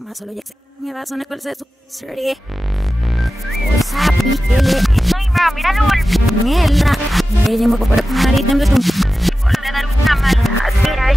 Más solo ya sé. Me va a sonar con su serie. Sapi que le. Ay, ma, míralo. Mierda. Me llevo por nariz de un. Le dar una mala. Mira,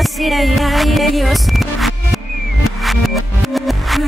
Así era ya y ellos.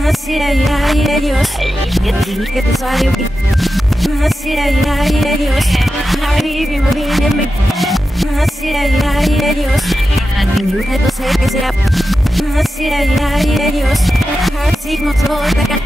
Así era ya y ellos. Que te salió. Así era ya y ellos. Ay, Así era ya y ellos. Así no se acá.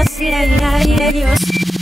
Así era ya y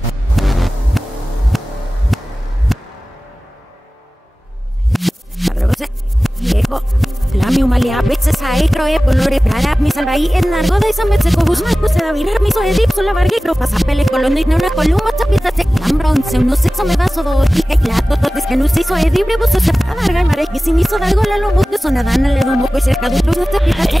La mi umalia veces a ekro e colore para mi salva y en largo de esa me se cojus mal puse a virar mi so edip sulla varga y pasa pele colon y una columa tapita se lambron se uno sexo me vaso do y que la toto es que no se hizo edip rebus se para larga mare que sin hizo algo la lomo que son le domo pues cerca de otros tapita se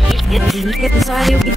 que te soy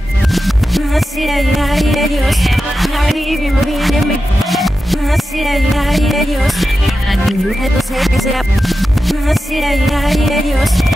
Así era ya y ellos Ay, vivo bien en mi Así era ya y ellos No sé qué será Así era ya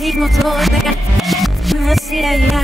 y ellos Así no se acá Así era ya y ellos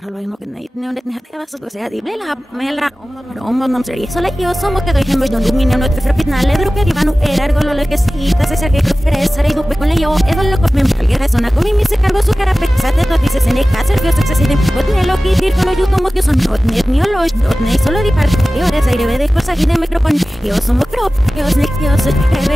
Di para lo mismo que nadie ne ne ne vas a sea di vela melra om om serie solo io sono che doy hembo don dominio no tre frapit le dro che divano era ergo lo che si ta se serve che fresa e dopo con le io lo che mi palgera sono come mi se cargo su cara pensate to dice se ne casa che se se ne pot ne lo che dir con lo youtube che sono not ne mio lo not ne solo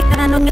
cara non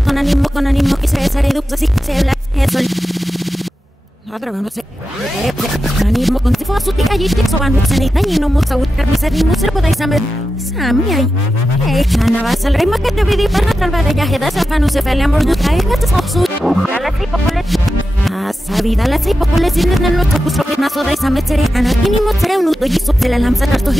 con che se dopo si se Otra vez no sé.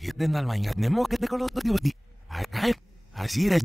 Ni on. Hitten al maingat nemo que te coloto di odi. Ay, kaya. Así era.